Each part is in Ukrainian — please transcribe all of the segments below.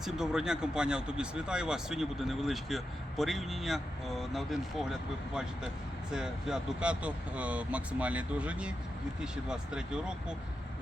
Всім доброго дня, компанія Автобіс вітаю вас. Сьогодні буде невеличке порівняння. Е, На один погляд ви побачите, це Fiat Ducato е, в максимальній довжині 2023 року.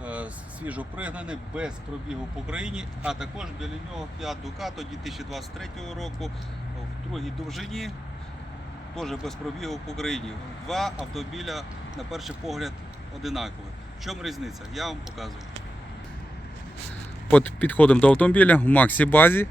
е, Свіжо пригнаний, без пробігу по країні, а також біля нього Fiat Ducato 2023 року в другій довжині, теж без пробігу по країні. Два автомобіля, на перший погляд, одинакові. В чому різниця? Я вам показую. Підходимо до автомобіля в Максі базі.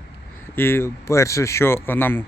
І перше, що нам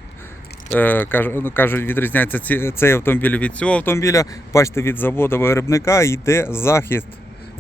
е, ну, кажуть, відрізняється цей автомобіль від цього автомобіля. Бачите, від заводу виробника йде захист.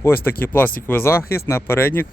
Ось такий пластиковий захист на передніх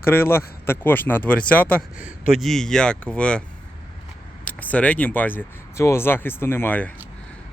крилах, також на дверцятах. Тоді як в середній базі цього захисту немає.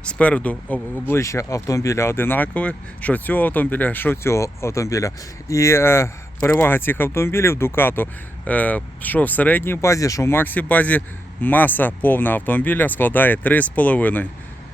Спереду обличчя автомобіля одинакове, що цього автомобіля, що цього автомобіля. І е, перевага цих автомобілів Ducato, е, що в середній базі, що в максі базі, маса повна автомобіля складає 3,5.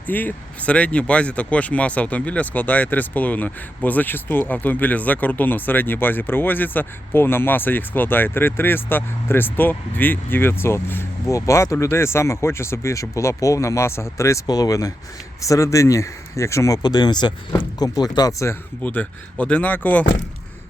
І в середній базі також маса автомобіля складає 3,5. Бо зачасту автомобілі з-за кордону в середній базі привозяться, повна маса їх складає 3,300, 300, 2,900. Бо багато людей саме хоче собі, щоб була повна маса 3,5. Всередині, якщо ми подивимося, комплектація буде одинакова.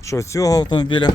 Що цього автомобіля,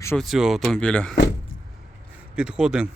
що цього автомобіля. Підходимо.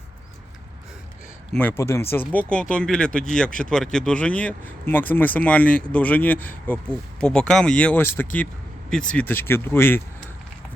Ми подивимося з боку автомобіля, тоді як в четвертій довжині, в максимальній довжині, е, по- бокам є ось такі підсвіточки. В другій,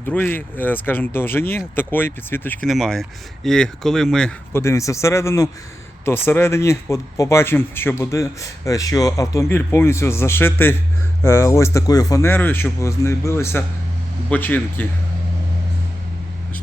в другій е, скажімо, довжині такої підсвіточки немає. І коли ми подивимося всередину, то всередині побачимо, що, буде, е, що автомобіль повністю зашитий ось такою фанерою, щоб не билися бочинки.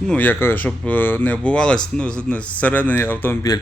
Ну, як, щоб е, не оббувалось ну, зсередини автомобіль.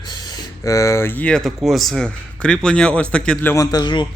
Е, є також е, кріплення ось таке для вантажу.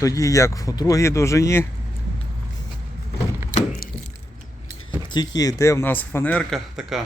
Тоді як у другій довжині. Тільки йде в нас фанерка така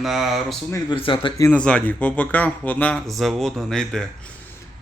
на розсувних дверцятах і на задніх. По бокам вона з заводу не йде.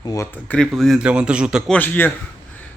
От. Кріплення для вантажу також є.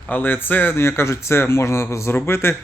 Але це, ну, як кажуть, це можна зробити.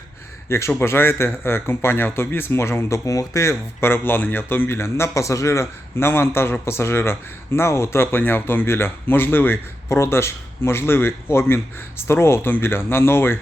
Якщо бажаєте, е, компанія Автобіс може вам допомогти в переобладнанні автомобіля на пасажира, на вантажу пасажира, на утеплення автомобіля, можливий продаж, можливий обмін старого автомобіля на новий,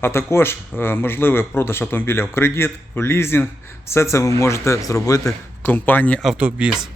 а також е, можливий продаж автомобіля в кредит, в лізинг. Все це ви можете зробити в компанії Автобіс.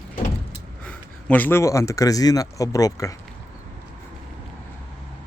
Можливо, антикорозійна обробка.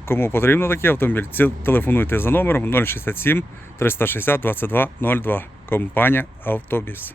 Кому потрібно такий автомобіль, телефонуйте за номером 067 360 22 02. Компанія Автобіс.